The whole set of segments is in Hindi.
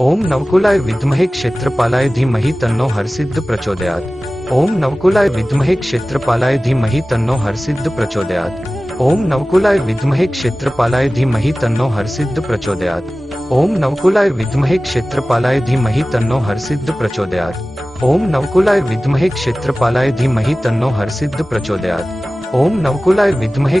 ओम नवकुलाय विद्महे क्षेत्रपालाय धीमहि तन्नो हरसिद्ध प्रचोदयात्। ओम नवकुलाय विद्महे क्षेत्रपालाय धीमहि तन्नो हरसिद्ध प्रचोदयात्। ओम नवकुलाय विद्महे क्षेत्रपालाय धीमहि तन्नो हरसिद्ध प्रचोदयात्। ओम नवकुलाय विद्महे क्षेत्रपालाय धीमहि तन्नो हरसिद्ध प्रचोदयात्। ओम नवकुलाय विद्महे क्षेत्रपालाय धीमहि तन्नो हरसिद्ध प्रचोदयात्। ओम नवकुलाय विद्महे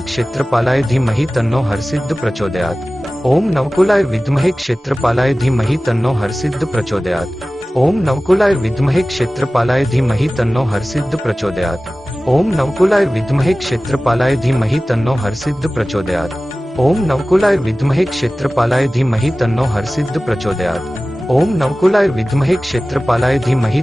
क्षेत्रपालाय धीमहि तन्नो हरसिद्ध प्रचोदयात्। ओम नवकुलाय विद्महे क्षेत्रपालाय धीमहि तन्नो हरसिद्ध प्रचोदयात्। ओम नवकुलाय विद्महे क्षेत्रपालाय धीमहि तन्नो हरसिद्ध प्रचोदयात्। ओम नवकुलाय विद्महे क्षेत्रपालाय धीमहि तन्नो हरसिद्ध प्रचोदयात्। ओम नवकुलाय विद्महे क्षेत्रपालाय धीमहि तन्नो हरसिद्ध प्रचोदयात्। ओम नवकुलाय विद्महे क्षेत्रपालाय धीमहि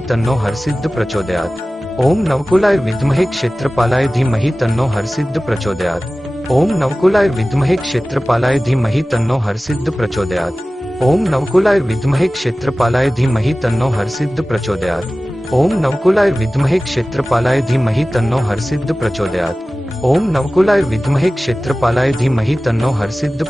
तन्नो हरसिद्ध प्रचोदयात्। ओम नवकुलाय विद्महे क्षेत्रपालाय धीमहि तन्नो हरसिद्ध प्रचोदयात्। ओम नवकुलाय विद्महे क्षेत्रपालाय धीमहि तन्नो हरसिद्ध प्रचोदयात्। ओम नवकुलाय विद्महे क्षेत्रपालाय धीमहि तन्नो हरसिद्ध प्रचोदयात्। ओम नवकुलाय विद्महे क्षेत्रपालाय धीमहि तन्नो हरसिद्ध प्रचोदयात्। ओम नवकुलाय विद्महे क्षेत्रपालाय धीमहि तन्नो हरसिद्ध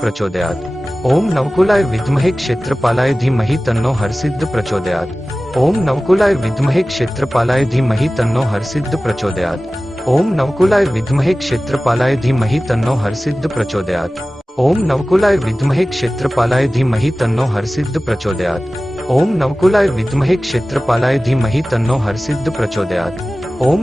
प्रचोदयात्। ओम नवकुलाय विद्महे क्षेत्रपालाय धीमहि तन्नो हरसिद्ध प्रचोदयात्। ओम नवकुलाय विद्महे क्षेत्रपालाय धीमहि तन्नो हरसिद्ध प्रचोदयात्। ओम नवकुलाय विद्महे क्षेत्रपालाय धीमहि तन्नो हरसिद्ध प्रचोदयात्। ओम नवकुलाय विद्महे क्षेत्रपालाय धीमहि तन्नो हरसिद्ध प्रचोदयात्। ओम नवकुलाय विद्महे क्षेत्रपालाय धीमहि तन्नो हरसिद्ध प्रचोदयात्। ओम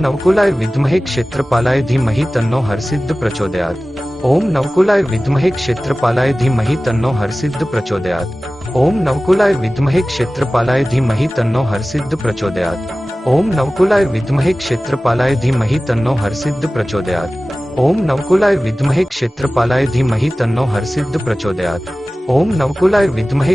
नवकुलाय विद्महे क्षेत्रपालाय धीमहि तन्नो हरसिद्ध प्रचोदयात्। ओम नवकुलाय विद्महे क्षेत्रपालाय धीमहि तन्नो हरसिद्ध प्रचोदयात्। ओम नवकुलाय विद्महे क्षेत्रपालाय धीमहि तन्नो हरसिद्ध प्रचोदयात्। ओम नवकुलाय विद्महे क्षेत्रपालाय धीमहि तन्नो हरसिद्ध प्रचोदयात्। ओम नवकुलाय विद्महे क्षेत्रपालाय धीमहि तन्नो हरसिद्ध प्रचोदयात्। ओम नवकुलाय विद्महे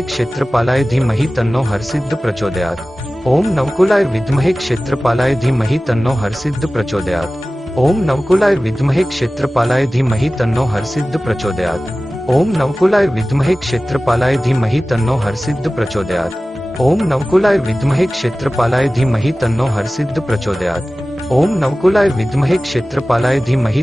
क्षेत्रपालाय धीमहि तन्नो हरसिद्ध प्रचोदयात्। ओम नवकुलाय विद्महे क्षेत्रपालाय धीमहि तन्नो हरसिद्ध प्रचोदयात्। ओम नवकुलाय विद्महे क्षेत्रपालाय धीमहि तन्नो हरसिद्ध प्रचोदयात्। ओम नवकुलाय विद्महे क्षेत्रपालाय धीमहि तन्नो हरसिद्ध प्रचोदयात्। ओम नवकुलाय विद्महे क्षेत्रपालाय धीमहि तन्नो हरसिद्ध प्रचोदयात्। ओम नवकुलाय विद्महे क्षेत्रपालाय धीमहि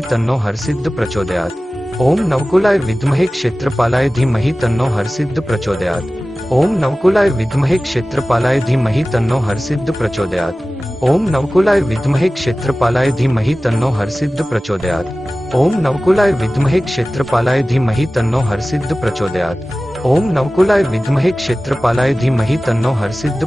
तन्नो हरसिद्ध प्रचोदयात्। ओम नवकुलाय विद्महे क्षेत्रपालाय धीमहि तन्नो हरसिद्ध प्रचोदयात्। ओम नवकुलाय विद्महे क्षेत्रपालाय धीमहि तन्नो हरसिद्ध प्रचोदयात्। ओम नवकुलाय विद्महे क्षेत्रपालाय धीमहि तन्नो हरसिद्ध प्रचोदयात्। ओम नवकुलाय विद्महे क्षेत्रपालाय धीमहि तन्नो हरसिद्ध प्रचोदयात्। ओम नवकुलाय विद्महे क्षेत्रपालाय धीमहि तन्नो हरसिद्ध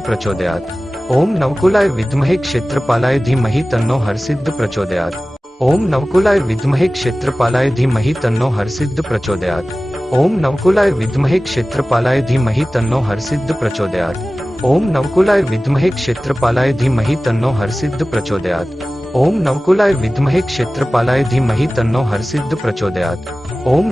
प्रचोदयात्। ओम नवकुलाय विद्महे क्षेत्रपालाय धीमहि तन्नो हरसिद्ध प्रचोदयात्। ओम नवकुलाय विद्महे क्षेत्रपालाय धीमहि तन्नो हरसिद्ध प्रचोदयात्। ओम नवकुलाय विद्महे क्षेत्रपालाय धीमहि तन्नो हरसिद्ध प्रचोदयात्। ओम नवकुलाय विद्महे क्षेत्रपालाय धीमहि तन्नो हरसिद्ध प्रचोदयात्। ओम नवकुलाय विद्महे क्षेत्रपालाय धीमहि तन्नो हरसिद्ध प्रचोदयात्। ओम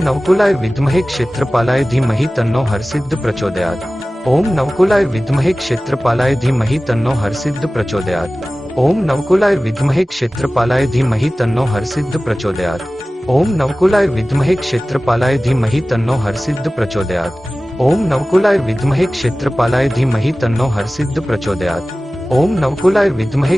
नवकुलाय विद्महे क्षेत्रपालाय धीमहि तन्नो हरसिद्ध प्रचोदयात्। ओम नवकुलाय विद्महे क्षेत्रपालाय धीमहि तन्नो हरसिद्ध प्रचोदयात्। ओम नवकुलाय विद्महे क्षेत्रपालाय धीमहि तन्नो हरसिद्ध प्रचोदयात्। ओम नवकुलाय विद्महे क्षेत्रपालाय धीमहि तन्नो हरसिद्ध प्रचोदयात्। ओम नवकुलाय विद्महे क्षेत्रपालाय धीमहि तन्नो हरसिद्ध प्रचोदयात्। ओम नवकुलाय विद्महे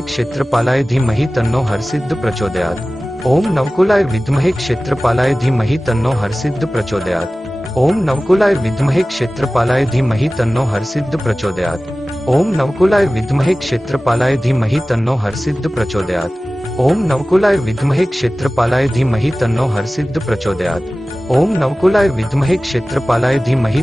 क्षेत्रपालाय धीमहि तन्नो हरसिद्ध प्रचोदयात्। ओम नवकुलाय विद्महे क्षेत्रपालाय धीमहि तन्नो हरसिद्ध प्रचोदयात्। ओम नवकुलाय विद्महे क्षेत्रपालाय धीमहि तन्नो हरसिद्ध प्रचोदयात्। ओम नवकुलाय विद्महे क्षेत्रपालाय धीमहि तन्नो हरसिद्ध प्रचोदयात्। ओम नवकुलाय विद्महे क्षेत्रपालाय धीमहि तन्नो हरसिद्ध प्रचोदयात्। ओम नवकुलाय विद्महे क्षेत्रपालाय धीमहि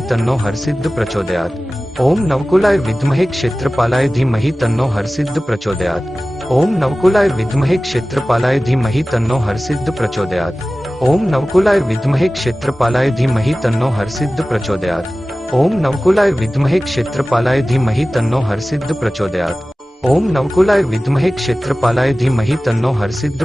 तन्नो हरसिद्ध प्रचोदयात्। ओम नवकुलाय विद्महे क्षेत्रपालाय धीमहि तन्नो हरसिद्ध प्रचोदयात्। ओम नवकुलाय विद्महे क्षेत्रपालाय धीमहि तन्नो हरसिद्ध प्रचोदयात्। ओम नवकुलाय विद्महे क्षेत्रपालाय धीमहि तन्नो हरसिद्ध प्रचोदयात्। ओम नवकुलाय विद्महे क्षेत्रपालाय धीमहि तन्नो हरसिद्ध प्रचोदयात्। ओम नवकुलाय विद्महे क्षेत्रपालाय धीमहि तन्नो हरसिद्ध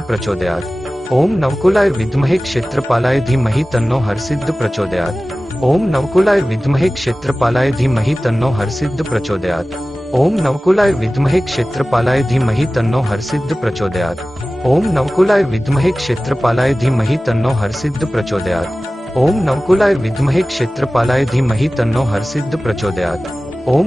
प्रचोदयात्। ओम नवकुलाय विद्महे क्षेत्रपालाय धीमहि तन्नो हरसिद्ध प्रचोदयात्। ओम नवकुलाय विद्महे क्षेत्रपालाय धीमहि तन्नो हरसिद्ध प्रचोदयात्। ओम नवकुलाय विद्महे क्षेत्रपालाय धीमहि तन्नो हरसिद्ध प्रचोदयात्। ओम नवकुलाय विद्महे क्षेत्रपालाय धीमहि तन्नो हरसिद्ध प्रचोदयात्। ओम नवकुलाय विद्महे क्षेत्रपालाय धीमहि तन्नो हरसिद्ध प्रचोदयात्। ओम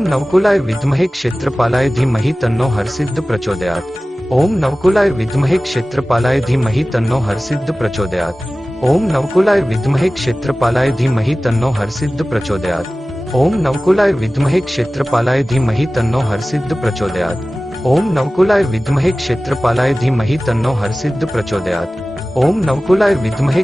नवकुलाय विद्महे क्षेत्रपालाय धीमहि तन्नो हरसिद्ध प्रचोदयात्। ओम नवकुलाय विद्महे क्षेत्रपालाय धीमहि तन्नो हरसिद्ध प्रचोदयात्। ओम नवकुलाय विद्महे क्षेत्रपालाय धीमहि तन्नो हरसिद्ध प्रचोदयात्। ओम नवकुलाय विद्महे क्षेत्रपालाय धीमहि तन्नो हरसिद्ध प्रचोदयात्। ओम नवकुलाय विद्महे क्षेत्रपालाय धीमहि तन्नो हरसिद्ध प्रचोदयात्। ओम नवकुलाय विद्महे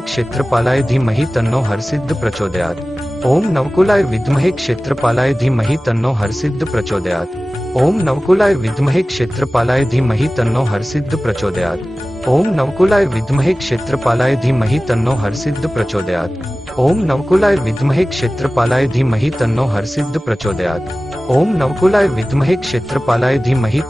क्षेत्रपालाय धीमहि तन्नो हरसिद्ध प्रचोदयात्। ओम नवकुलाय विद्महे क्षेत्रपालाय धीमहि तन्नो हरसिद्ध प्रचोदयात्। ओम नवकुलाय विद्महे क्षेत्रपालाय धीमहि तन्नो हरसिद्ध प्रचोदयात्। ओम नवकुलाय विद्महे क्षेत्रपालाय धीमहि तन्नो हरसिद्ध प्रचोदयात्। ओम नवकुलाय विद्महे क्षेत्रपालाय धीमहि तन्नो हरसिद्ध प्रचोदयात्। ओम नवकुलाय विद्महे क्षेत्रपालाय धीमहि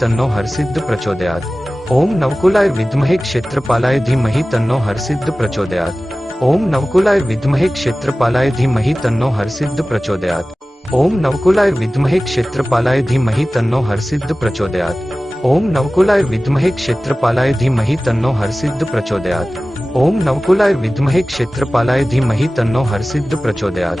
तन्नो हरसिद्ध प्रचोदयात्। ओम नवकुलाय विद्महे क्षेत्रपालाय धीमहि तन्नो हरसिद्ध प्रचोदयात्। ओम नवकुलाय विद्महे क्षेत्रपालाय धीमहि तन्नो हरसिद्ध प्रचोदयात्। ओम नवकुलाय विद्महे क्षेत्रपालाय धीमहि तन्नो हरसिद्ध प्रचोदयात्। ओम नवकुलाय विद्महे क्षेत्रपालाय धीमहि तन्नो हरसिद्ध प्रचोदयात्। ओम नवकुलाय विद्महे क्षेत्रपालाय धीमहि तन्नो हरसिद्ध प्रचोदयात्।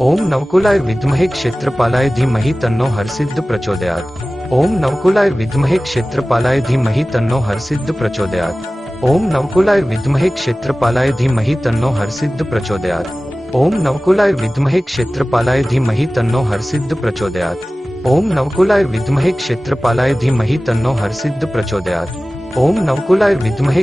ओम नवकुलाय विद्महे क्षेत्रपालाय धीमहि तन्नो हरसिद्ध प्रचोदयात्। ओम नवकुलाय विद्महे क्षेत्रपालाय धीमहि तन्नो हरसिद्ध प्रचोदयात्। ओम नवकुलाय विद्महे क्षेत्रपालाय धीमहि तन्नो हरसिद्ध प्रचोदयात्। ओम नवकुलाय विद्महे क्षेत्रपालाय धीमहि तन्नो हरसिद्ध प्रचोदयात्। ओम नवकुलाय विद्महे क्षेत्रपालाय धीमहि तन्नो हरसिद्ध प्रचोदयात्। ओम नवकुलाय विद्महे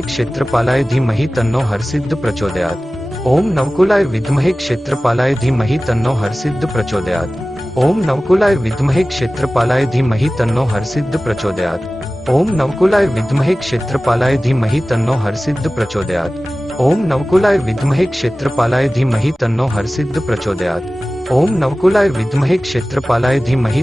क्षेत्रपालाय धीमहि तन्नो हरसिद्ध प्रचोदयात्। ओम नवकुलाय विद्महे क्षेत्रपालाय धीमहि तन्नो हरसिद्ध प्रचोदयात्। ओम नवकुलाय विद्महे क्षेत्रपालाय धीमहि तन्नो हरसिद्ध प्रचोदयात्। ओम नवकुलाय विद्महे क्षेत्रपालाय धीमहि तन्नो हरसिद्ध प्रचोदयात्। ओम नवकुलाय विद्महे क्षेत्रपालाय धीमहि तन्नो हरसिद्ध प्रचोदयात्। ओम नवकुलाय विद्महे क्षेत्रपालाय धीमहि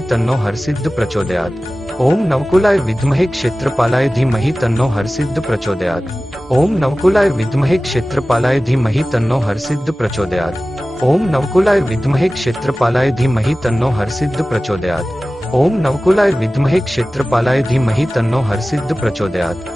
तन्नो हरसिद्ध प्रचोदयात्। ओम नवकुलाय विद्महे क्षेत्रपालाय धीमहि तन्नो हरसिद्ध प्रचोदयात्। ओम नवकुलाय विद्महे क्षेत्रपालाय धीमहि तन्नो हरसिद्ध प्रचोदयात्। ओम नवकुलाय विद्महे क्षेत्रपालाय धीमहि तन्नो हरसिद्ध प्रचोदयात्। ओम नवकुलाय विद्महे क्षेत्रपालाय धीमहि तन्नो हरसिद्ध प्रचोदयात्।